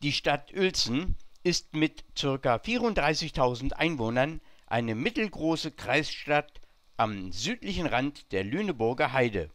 Die Stadt Uelzen ist mit ca. 34.000 Einwohnern eine mittelgroße Kreisstadt am südlichen Rand der Lüneburger Heide.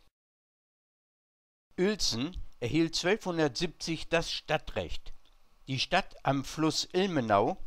Uelzen erhielt 1270 das Stadtrecht. Die Stadt am Fluss Ilmenau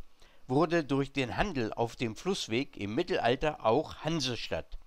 wurde durch den Handel auf dem Flussweg im Mittelalter auch Hansestadt.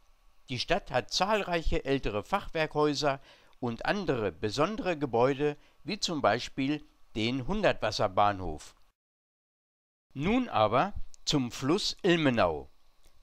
Die Stadt hat zahlreiche ältere Fachwerkhäuser und andere besondere Gebäude, wie zum Beispiel den Hundertwasserbahnhof. Nun aber zum Fluss Ilmenau.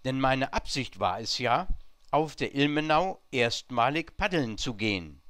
Denn meine Absicht war es ja, auf der Ilmenau erstmalig paddeln zu gehen.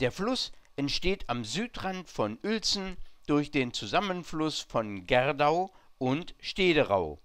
Der Fluss entsteht am Südrand von Uelzen durch den Zusammenfluss von Gerdau und Stederau.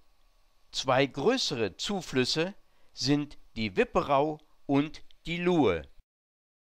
Zwei größere Zuflüsse sind die Wipperau und die Luhe.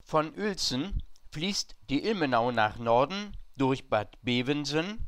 Von Uelzen fließt die Ilmenau nach Norden durch Bad Bevensen,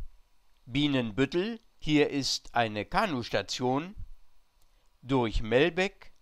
Bienenbüttel, hier ist eine Kanustation, durch Melbeck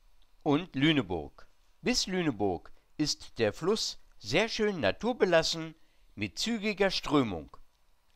und Lüneburg. Bis Lüneburg ist der Fluss sehr schön naturbelassen mit zügiger Strömung.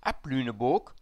Ab Lüneburg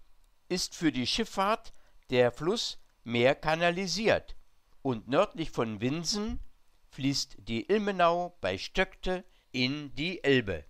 ist für die Schifffahrt der Fluss mehr kanalisiert und nördlich von Winsen fließt die Ilmenau bei Stöckte in die Elbe.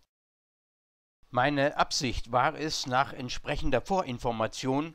Meine Absicht war es, nach entsprechender Vorinformation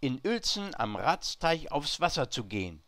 in Uelzen am Ratsteich aufs Wasser zu gehen,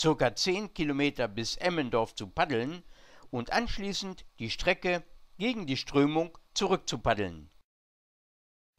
circa 10 Kilometer bis Emmendorf zu paddeln und anschließend die Strecke gegen die Strömung zurückzupaddeln.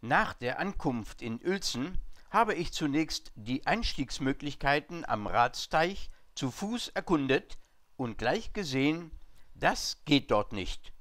Nach der Ankunft in Uelzen habe ich zunächst die Einstiegsmöglichkeiten am Ratsteich zu Fuß erkundet und gleich gesehen, das geht dort nicht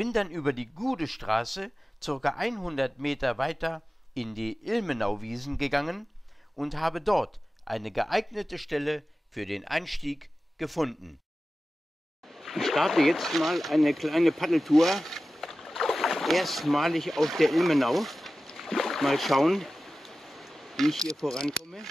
bin dann über die Gudestraße ca. 100 Meter weiter in die Ilmenauwiesen gegangen und habe dort eine geeignete Stelle für den Einstieg gefunden. Ich starte jetzt mal eine kleine Paddeltour, erstmalig auf der Ilmenau. Mal schauen, wie ich hier vorankomme.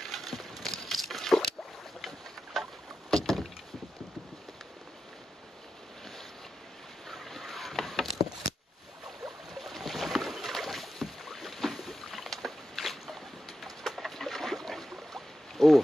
Oh,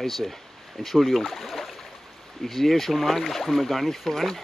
scheiße. Entschuldigung. Ich sehe schon mal, ich komme gar nicht voran.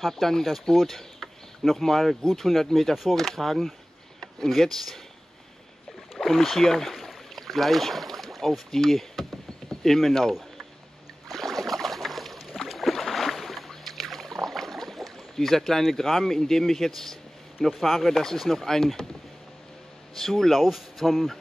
Hab dann das Boot noch mal gut 100 Meter vorgetragen und jetzt komme ich hier gleich auf die Ilmenau. Dieser kleine Graben, in dem ich jetzt noch fahre, das ist noch ein Zulauf vom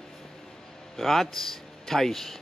Ratsteich.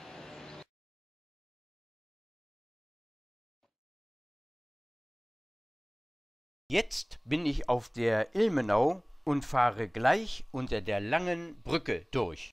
Jetzt bin ich auf der Ilmenau und fahre gleich unter der langen Brücke durch.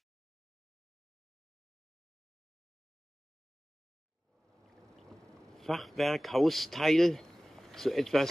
Fachwerkhausteil so etwas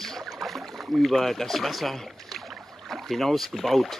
über das Wasser hinaus gebaut.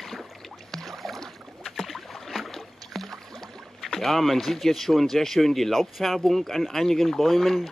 Ja, man sieht jetzt schon sehr schön die Laubfärbung an einigen Bäumen.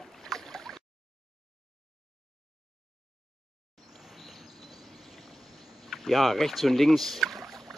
Ja, rechts und links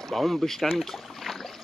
Baumbestand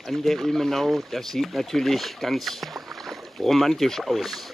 an der Ilmenau. Das sieht natürlich ganz romantisch aus.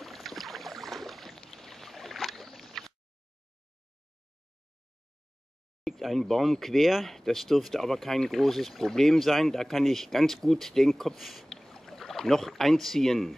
Ein Baum quer. Das dürfte aber kein großes Problem sein. Da kann ich ganz gut den Kopf noch einziehen.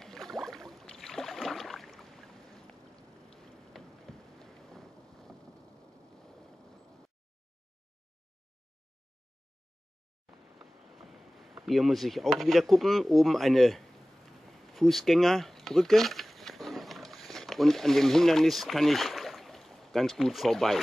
Hier muss ich auch wieder gucken. Oben eine Fußgängerbrücke. Und an dem Hindernis kann ich ganz gut vorbei.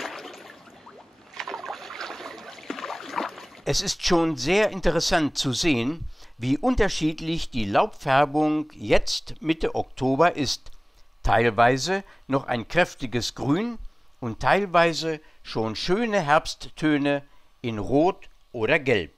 Es ist schon sehr interessant zu sehen, wie unterschiedlich die Laubfärbung jetzt Mitte Oktober ist. Teilweise noch ein kräftiges Grün und teilweise schon schöne Herbsttöne in Rot oder Gelb.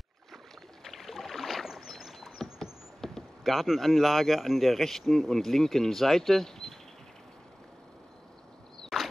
Gartenanlage an der rechten und linken Seite.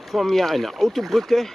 Vor mir eine Autobrücke.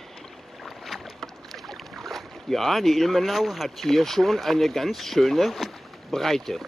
Ja, die Ilmenau hat hier schon eine ganz schöne Breite.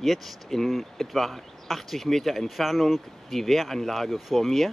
Jetzt in etwa 80 Meter Entfernung die Wehranlage vor mir.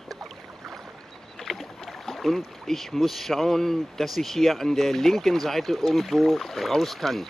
Und ich muss schauen, dass ich hier an der linken Seite irgendwo raus kann.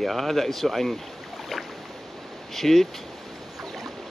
Ja, da ist so ein Schild,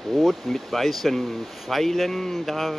rot mit weißen Pfeilen. Da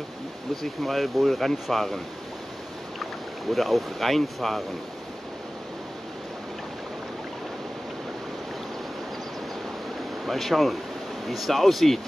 muss ich mal wohl ranfahren oder auch reinfahren. Mal schauen, wie es da aussieht.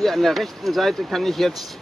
Hier an der rechten Seite kann ich jetzt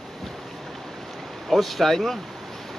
aussteigen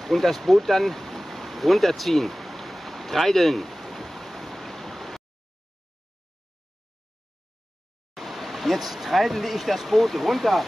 und das Boot dann runterziehen, treideln. Jetzt treidele ich das Boot runter.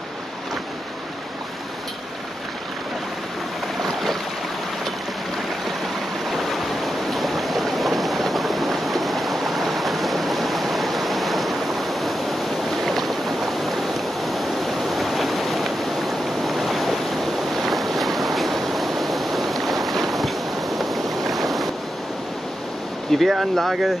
Die Wehranlage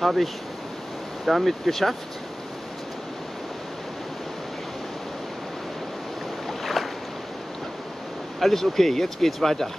habe ich damit geschafft. Alles okay, jetzt geht's weiter.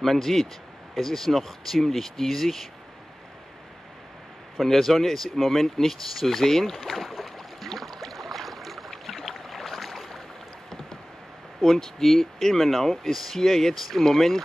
Man sieht, es ist noch ziemlich diesig. Von der Sonne ist im Moment nichts zu sehen. Und die Ilmenau ist hier jetzt im Moment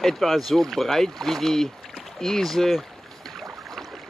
etwa so breit wie die Ise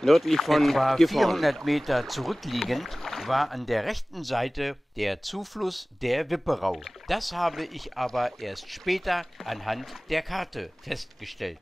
nördlich von Etwa Gifhorn. 400 Meter zurückliegend war an der rechten Seite der Zufluss der Wipperau. Das habe ich aber erst später anhand der Karte festgestellt.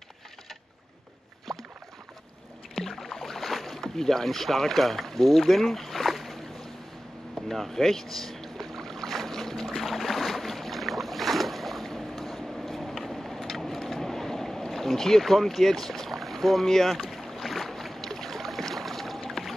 Wieder ein starker Bogen nach rechts. Und hier kommt jetzt vor mir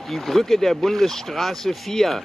die Brücke der Bundesstraße 4.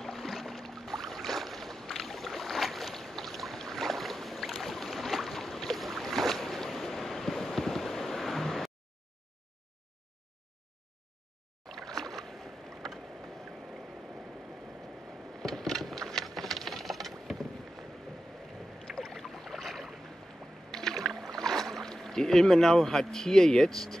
Die Ilmenau hat hier jetzt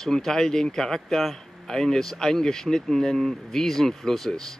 zum Teil den Charakter eines eingeschnittenen Wiesenflusses.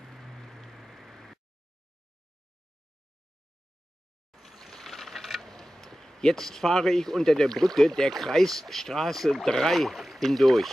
Jetzt fahre ich unter der Brücke der Kreisstraße 3 hindurch.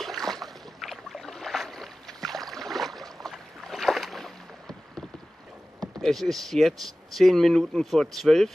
Es ist jetzt zehn Minuten vor zwölf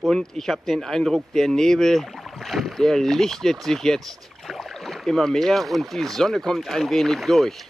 und ich habe den Eindruck, der Nebel, der lichtet sich jetzt immer mehr und die Sonne kommt ein wenig durch.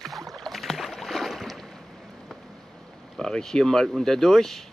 Fahre ich hier mal unter durch.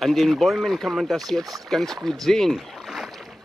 An den Bäumen kann man das jetzt ganz gut sehen.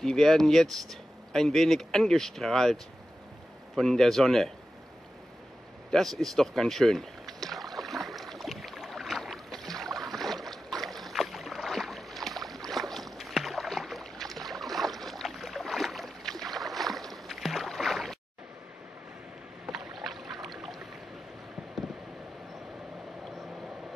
Die werden jetzt ein wenig angestrahlt von der Sonne. Das ist doch ganz schön.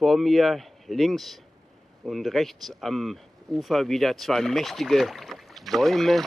Vor mir links und rechts am Ufer wieder zwei mächtige Bäume.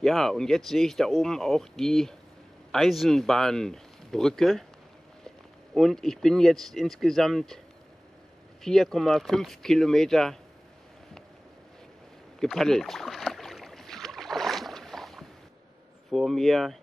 Ja, und jetzt sehe ich da oben auch die Eisenbahnbrücke. Und ich bin jetzt insgesamt 4,5 Kilometer gepaddelt. Vor mir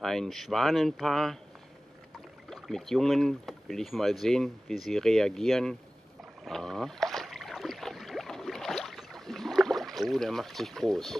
ein Schwanenpaar mit Jungen. Will ich mal sehen, wie sie reagieren. Ah. Oh, der macht sich groß.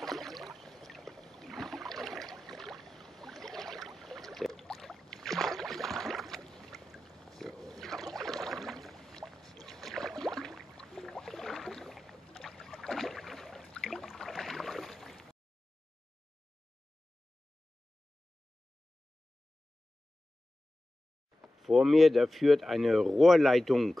Vor mir, da führt eine Rohrleitung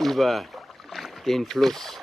über den Fluss.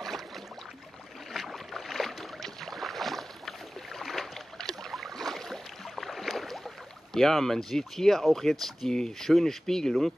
Ja, man sieht hier auch jetzt die schöne Spiegelung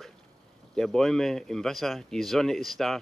der Bäume im Wasser. Die Sonne ist da.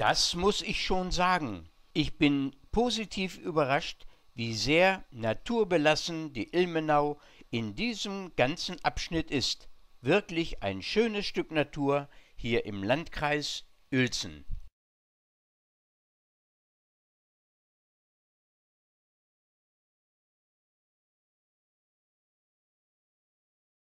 Das muss ich schon sagen. Ich bin positiv überrascht, wie sehr naturbelassen die Ilmenau in diesem ganzen Abschnitt ist. Wirklich ein schönes Stück Natur hier im Landkreis Uelzen.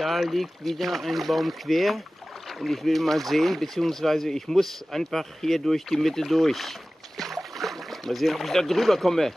Da liegt wieder ein Baum quer und ich will mal sehen, beziehungsweise ich muss einfach hier durch die Mitte durch. Mal sehen, ob ich da drüber komme.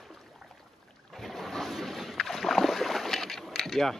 Ja.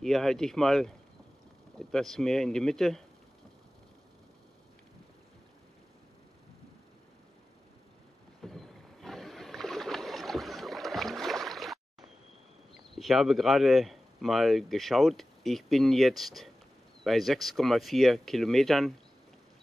Hier halte ich mal etwas mehr in die Mitte. Ich habe gerade mal geschaut, ich bin jetzt bei 6,4 Kilometern,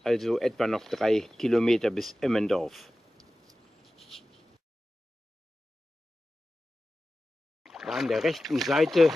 also etwa noch drei Kilometer bis Emmendorf. An der rechten Seite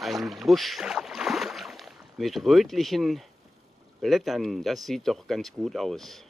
ein Busch mit rötlichen Blättern, das sieht doch ganz gut aus.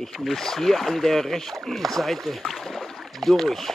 Ich muss hier an der rechten Seite durch.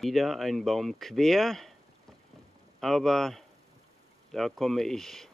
Wieder ein Baum quer, aber da komme ich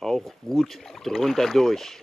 auch gut drunter durch.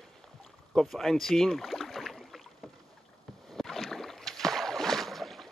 Kopf einziehen.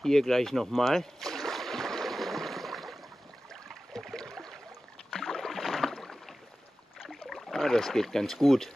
Hier gleich nochmal. Das geht ganz gut.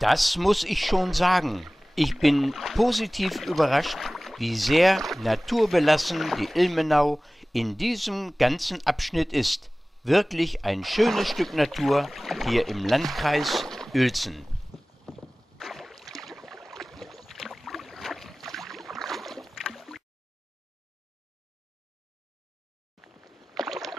Das muss ich schon sagen. Ich bin positiv überrascht, wie sehr naturbelassen die Ilmenau in diesem ganzen Abschnitt ist. Wirklich ein schönes Stück Natur hier im Landkreis Uelzen.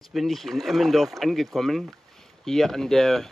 Jetzt bin ich in Emmendorf angekommen, hier an der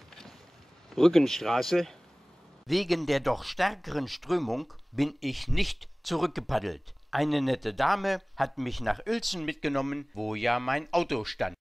Brückenstraße. Wegen der doch stärkeren Strömung bin ich nicht zurückgepaddelt. Eine nette Dame hat mich nach Uelzen mitgenommen, wo ja mein Auto stand.